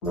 Zo.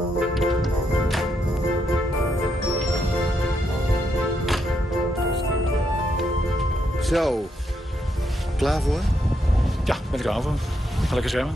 Klaar voor? Ja, ben ik klaar voor. Ga lekker zwemmen.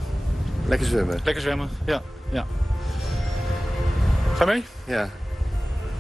Lekker zwemmen? Lekker zwemmen, ja. ja. Ga mee? Ja.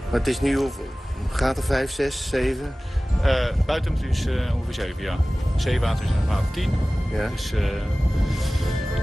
Maar het is nu hoeveel? Gaat er 5, 6, 7? Uh, buiten is uh, ongeveer 7, ja. Zeewater is een water 10. Ja. Dus uh,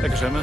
lekker zwemmen.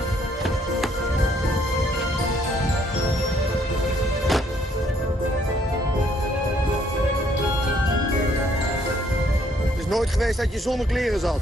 Geweest dat je zonder kleren zat?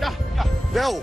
Ja, ja. Wel?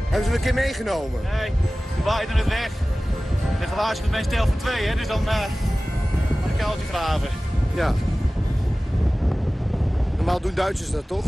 Hebben ze hem een keer meegenomen? Nee, die waaide het weg. De gewaarschuwd mensen tel van twee, hè, dus dan uh, een kuiltje graven. Ja. Normaal doen Duitsers dat toch?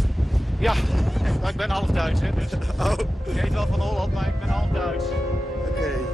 Ja, maar ik ben half Duits, hè, dus oh. ik heet wel van Holland, maar ik ben half Duits. Oké. Okay.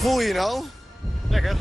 Voel je je nou? Lekker.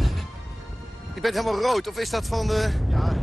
Je bent helemaal rood, of is dat van de... Ja,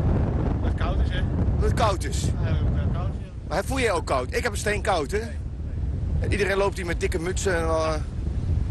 dat het koud is, hè. Dat het koud is? Ja, het koud, ja. Maar voel je ook koud? Ik heb een steen koud, hè? En iedereen loopt hier met dikke mutsen en uh,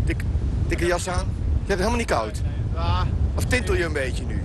dik, dikke jas aan. Je hebt helemaal niet koud? Ja. Of tintel je een beetje nu?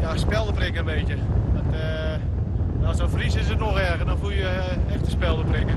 Ja, spelden prikken een beetje. Dat, uh, als het vries is het nog erger, dan voel je uh, echt de.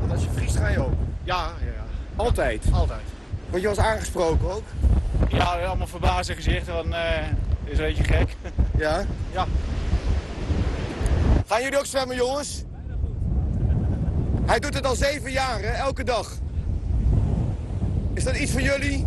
Want als je vriest ga je ook? Ja, ja, ja. Altijd? Altijd. Word je wel eens aangesproken ook? Ja, allemaal verbaasde gezichten van, uh, is een beetje gek. Ja? Ja. Gaan jullie ook zwemmen, jongens? Hij doet het al zeven jaar, hè? elke dag. Is dat iets voor jullie?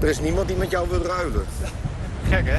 Er is niemand die met jou wil ruilen. Gek, hè?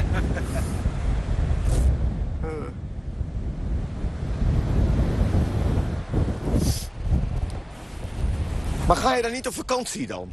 Maar ga je dan niet op vakantie dan?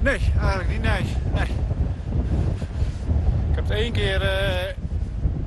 Nee, eigenlijk niet, nee. nee. Ik heb het één keer uh,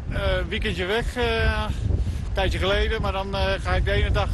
een weekendje weg, uh, een tijdje geleden. Maar dan uh, ga ik de ene dag,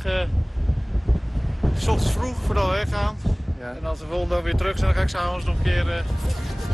s ochtends vroeg, voordat we weggaan. Ja. En als de volgende dag weer terug zijn, dan ga ik s'avonds nog een keer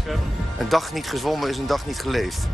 zwemmen. Een dag niet gezwommen is een dag niet geleefd.